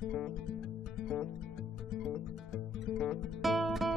Thank you.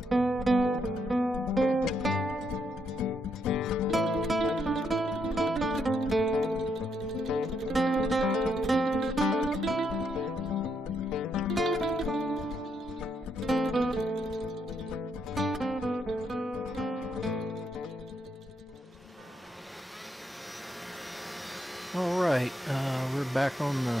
Back on the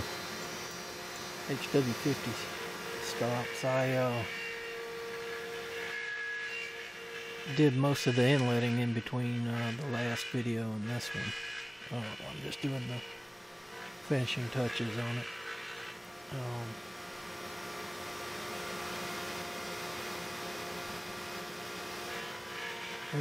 HW50 stops. I uh, did most of the inletting in between uh, the last video and this one. Uh, I'm just doing the finishing touches on it. Um,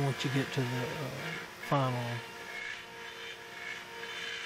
once you get to the uh, final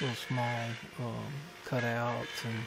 little small um, cutouts and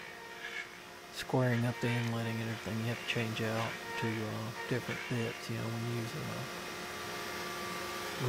squaring up the inletting and everything. You have to change out to uh, different bits you know when you use a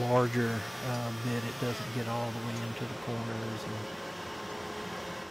larger uh, bit it doesn't get all the way into the corners and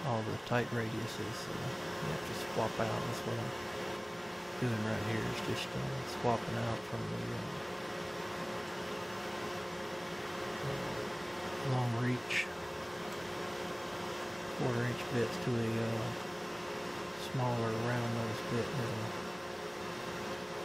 all the tight radiuses. So you have to swap out. That's what I'm doing right here is just uh, swapping out from the uh, long reach quarter inch bits to a uh, smaller round nose bit that'll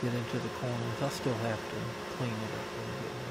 get into the corners. I still have to clean it up a little bit.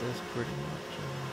That's pretty much uh,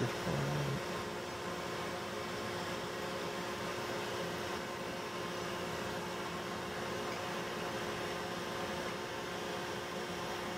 just fine.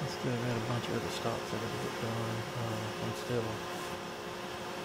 I still got a bunch of other stocks that gotta done. Uh, I'm still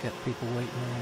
got people waiting on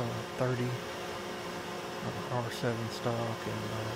uh, uh, 30 uh, R7 stock and uh,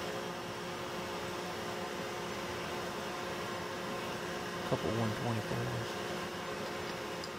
a couple 124s.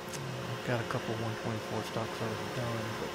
Uh, I've got a couple 124 stocks already done, but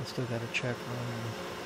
I still got to check run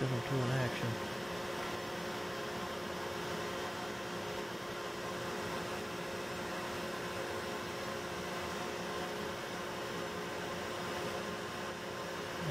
Them to an action.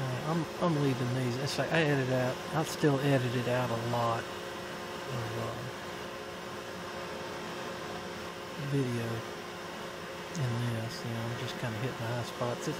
Uh, I'm I'm leaving these. It's like I edit out. I've still edited out a lot of uh, video in this. You know, I'm just kind of hitting the high spots. This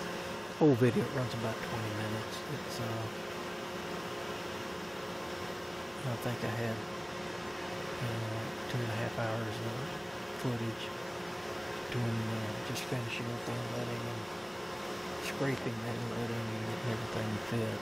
whole video runs about 20 minutes. It's uh, I think I had uh, two and a half hours of footage doing uh, just finishing up the inletting and scraping the inletting and getting everything fit.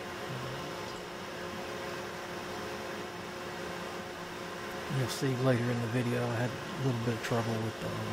You'll see later in the video I had a little bit of trouble with um,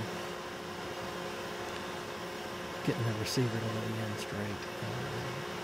getting the receiver to lay in straight. Uh,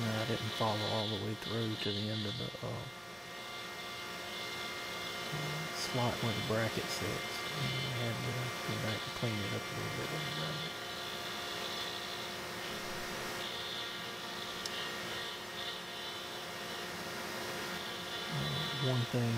no, I didn't follow all the way through to the end of the uh, slot where the bracket sits. I had to go back and clean it up a little bit. Uh, one thing,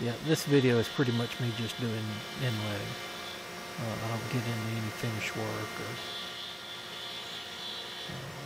yeah, this video is pretty much me just doing inletting. Uh, I don't get into any finish work or uh,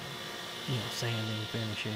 you know, sanding, finishing.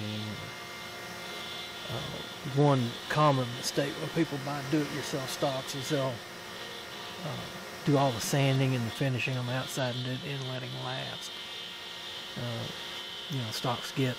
Uh, one common mistake when people buy do-it-yourself stocks is they'll uh, do all the sanding and the finishing on the outside and then inletting last. Uh, you know, stocks get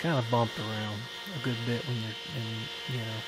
kind of bumped around a good bit when you're, and you know,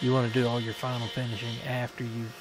you want to do all your final finishing after you've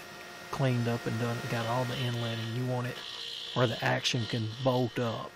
cleaned up and done, got all the inletting. You want it where the action can bolt up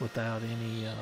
without any uh,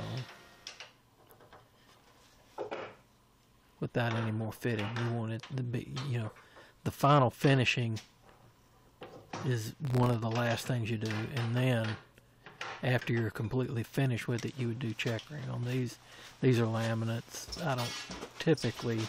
without any more fitting. You want it to be, you know, the final finishing is one of the last things you do, and then after you're completely finished with it, you would do checkering on these. These are laminates. I don't typically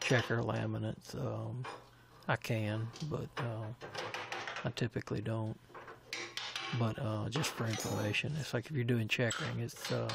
checker laminates. Um, I can, but uh, I typically don't. But uh, just for information, it's like if you're doing checkering, it's uh,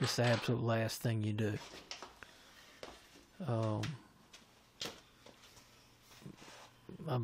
it's the absolute last thing you do. Um,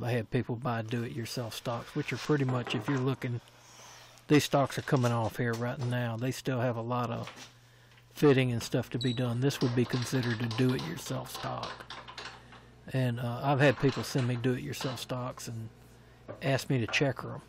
I had people buy do-it-yourself stocks, which are pretty much if you're looking. These stocks are coming off here right now. They still have a lot of fitting and stuff to be done. This would be considered a do-it-yourself stock. And uh, I've had people send me do-it-yourself stocks and ask me to checker them.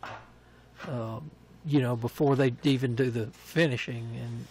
Uh, you know, before they even do the finishing, and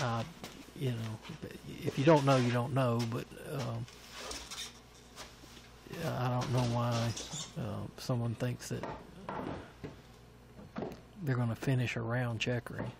uh, you know, if you don't know, you don't know. But um, I don't know why uh, someone thinks that they're going to finish a round checkering.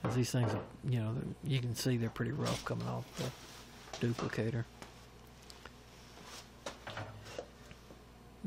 Because these things, are, you know, you can see they're pretty rough coming off the duplicator.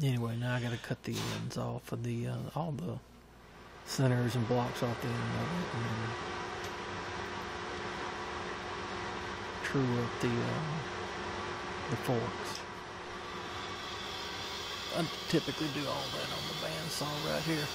Anyway, now I got to cut the ends off of the uh, all the centers and blocks off the end of it, and true up the uh, the forks. I typically do all that on the bandsaw right here.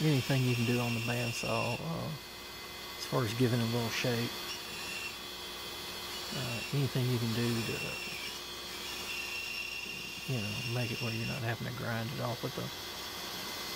Anything you can do on the bandsaw uh, as far as giving it a little shape. Uh, anything you can do to, you know, make it where you're not having to grind it off with a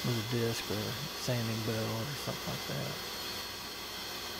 with a disc or a sanding belt or something like that.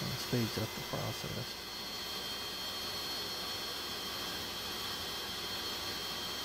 And it speeds up the process.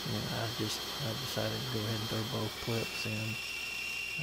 And I just I decided to go ahead and throw both clips in.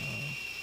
Uh,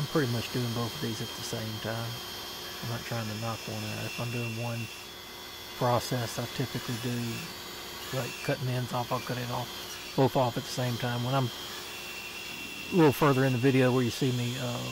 I'm pretty much doing both of these at the same time. I'm not trying to knock one out. If I'm doing one process, I typically do like cutting ends off. I'll cut it off, both off at the same time. When I'm a little further in the video where you see me, um,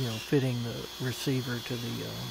you know, fitting the receiver to the um,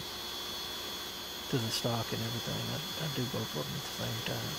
to the stock and everything, I, I, do both of them at the same time.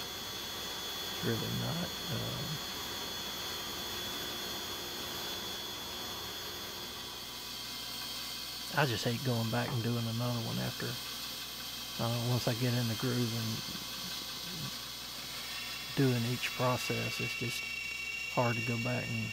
It's really not. Um, I just hate going back and doing another one after uh, once I get in the groove and doing each process. It's just hard to go back and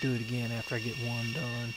do it again after I get one done.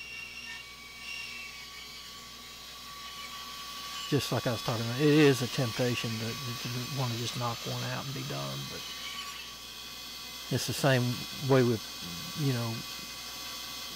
Just like I was talking about, it is a temptation to, to want to just knock one out and be done, but it's the same way with, you know,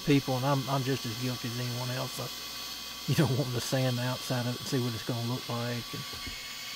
people, and I'm, I'm just as guilty as anyone else. I, you don't want to sand the outside of it and see what it's going to look like and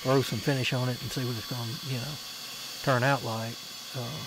throw some finish on it and see what it's going to, you know, turn out like. Uh,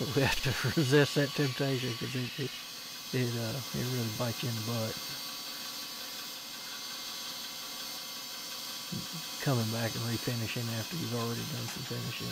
but we have to resist that temptation because it, it, it, uh, it really bites you in the butt. Coming back and refinishing after you've already done some finishing.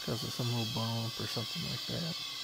Because of some little bump or something like that.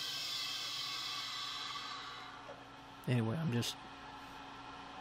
Anyway, I'm just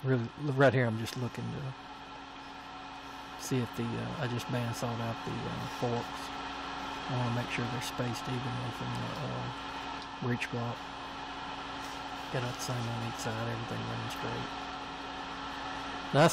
really right here. I'm just looking to see if the uh, I just bandsawed out the uh, forks. I want to make sure they're spaced evenly from the uh, breech block. Get out the same on each side, everything running straight. Now,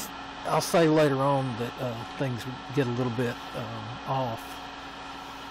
I'll say later on that uh, things get a little bit uh, off.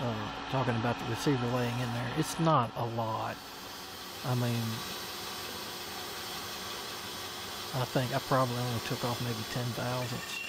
Uh, talking about the receiver laying in there, it's not a lot. I mean, I think I probably only took off maybe ten thousandths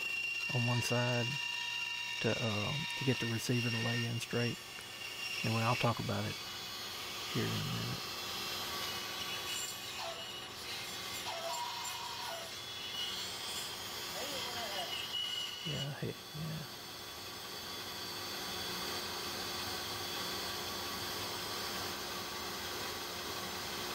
on one side to uh, to get the receiver to lay in straight. Anyway, I'll talk about it here in a minute. Yeah, hey, yeah.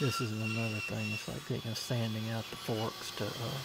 This is another thing. It's like know, sanding out the forks to uh,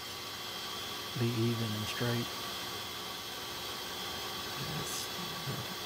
be even and straight. It's,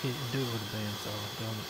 know, do it with a bandsaw, don't it?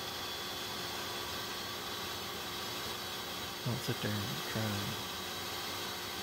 Don't sit there and try and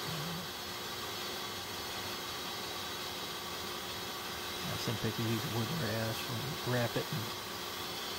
uh, I've people use it with grass and wrap it in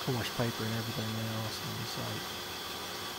coarse paper and everything else and it's like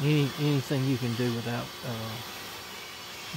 any anything you can do without uh,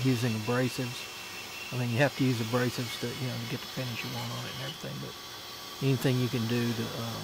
using abrasives. I mean, you have to use abrasives to you know to get the finish you want on it and everything, but anything you can do to uh,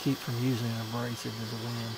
keep from using an abrasive is a win.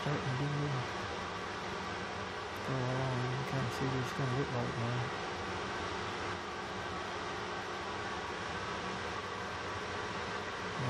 Starting to do go along and kind of see what it's going to look like now.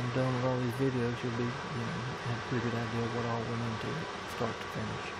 I'm done with all these videos, you'll be, you know, have a pretty good idea of what all went into it, start to finish.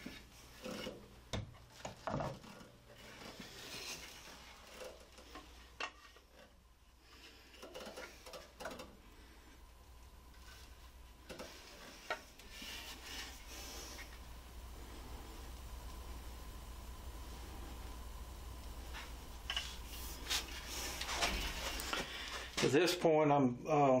At this point, I'm uh,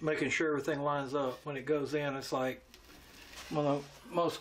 making sure everything lines up. When it goes in, it's like one of the most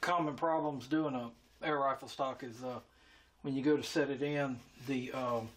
common problems doing a air rifle stock is uh, when you go to set it in, the um,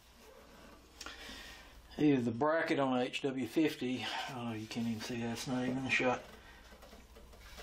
either the bracket on a HW50. Oh, you can't even see that. It's not even a shot.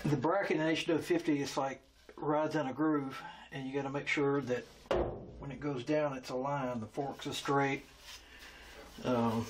The bracket in HW50 is like rides in a groove, and you got to make sure that when it goes down, it's aligned. The forks are straight. Um,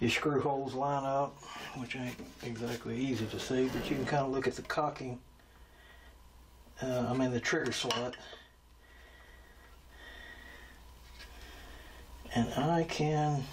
your screw holes line up, which ain't exactly easy to see, but you can kind of look at the cocking. Uh, I mean the trigger slot. And I can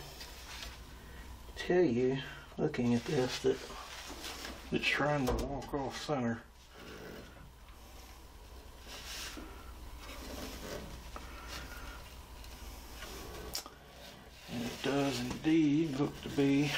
tell you, looking at this, that it's trying to walk off center. And it does indeed look to be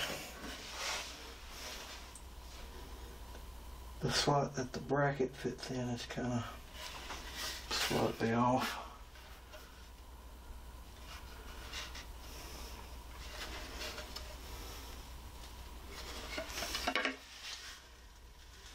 that the bracket fits in is kind of slightly off.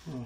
Hmm.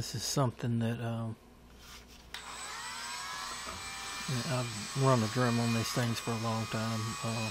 This is something that um, I've run a drum on these things for a long time. Uh,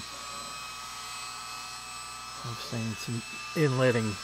I've seen some inletting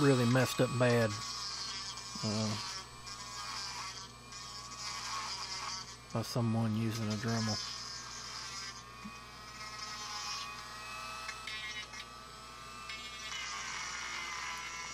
really messed up bad. Uh, by someone using a Dremel.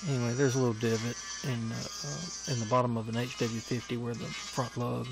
Anyway, there's a little divot in uh, uh, in the bottom of an HW50 where the front lug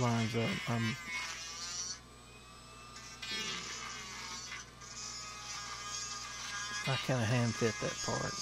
lines up. Um, I kind of hand fit that part.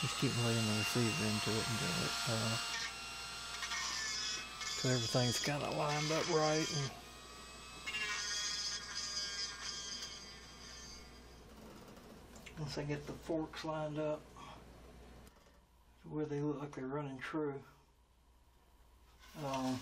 Just keep laying the receiver into it until it, uh, everything's kind of lined up right. Once I get the forks lined up to where they look like they're running true, um,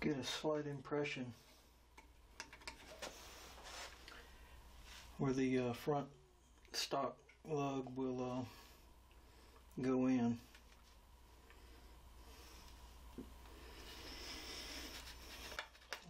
get a slight impression where the uh, front stock lug will uh, go in.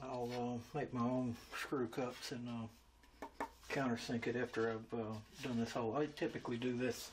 I'll uh, make my own screw cups and uh, countersink it after I've uh, done this hole. I typically do this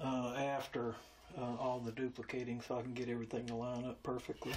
uh, after uh, all the duplicating so I can get everything to line up perfectly.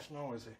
Man, that's noisy.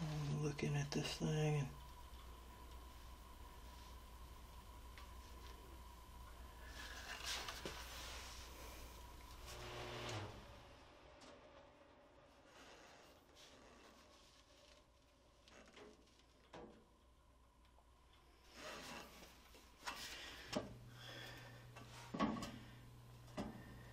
I'm looking at this thing and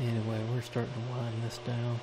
Anyway, we're starting to wind this down.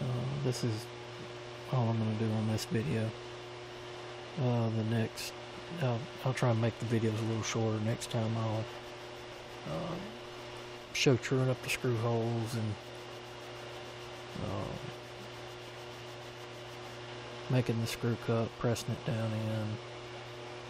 Uh, this is all I'm going to do on this video. Uh, the next, I'll, I'll try and make the videos a little shorter. Next time I'll uh, show truing up the screw holes and um, making the screw cup, pressing it down in,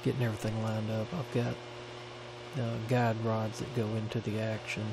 getting everything lined up. I've got uh, guide rods that go into the action.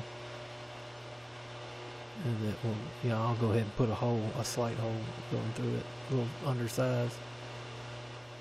And that will, you know, I'll go ahead and put a hole, a slight hole going through it, a little undersized.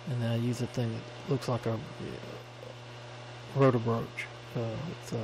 And then I use a thing that looks like a uh, rotor broach. Uh, it's a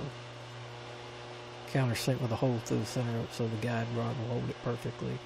countersink with a hole through the center so the guide rod will hold it perfectly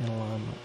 in alignment.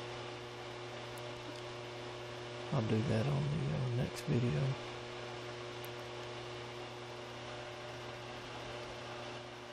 I'll do that on the uh, next video.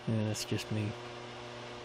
And it's just me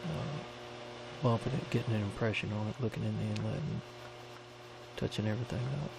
uh, bumping it, getting an impression on it, looking in the inlet and touching everything up.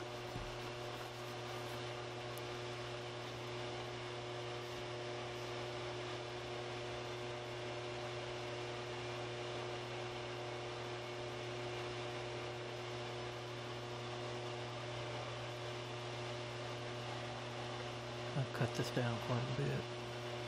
I've cut this down quite a bit.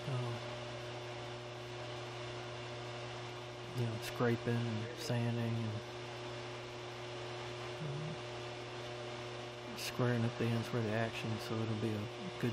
Um, you know, scraping and sanding and um, squaring up the ends where the action so it'll be a good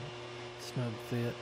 snug fit.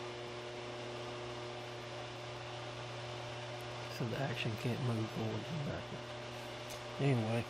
So the action can't move forward and backwards. Anyway,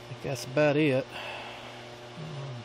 I think that's about it. Um,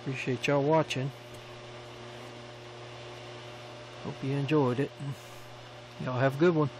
appreciate y'all watching. Hope you enjoyed it. Y'all have a good one.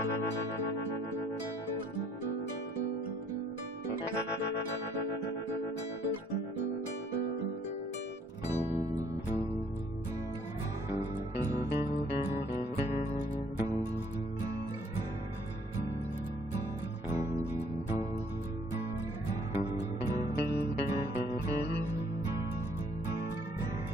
Thank you.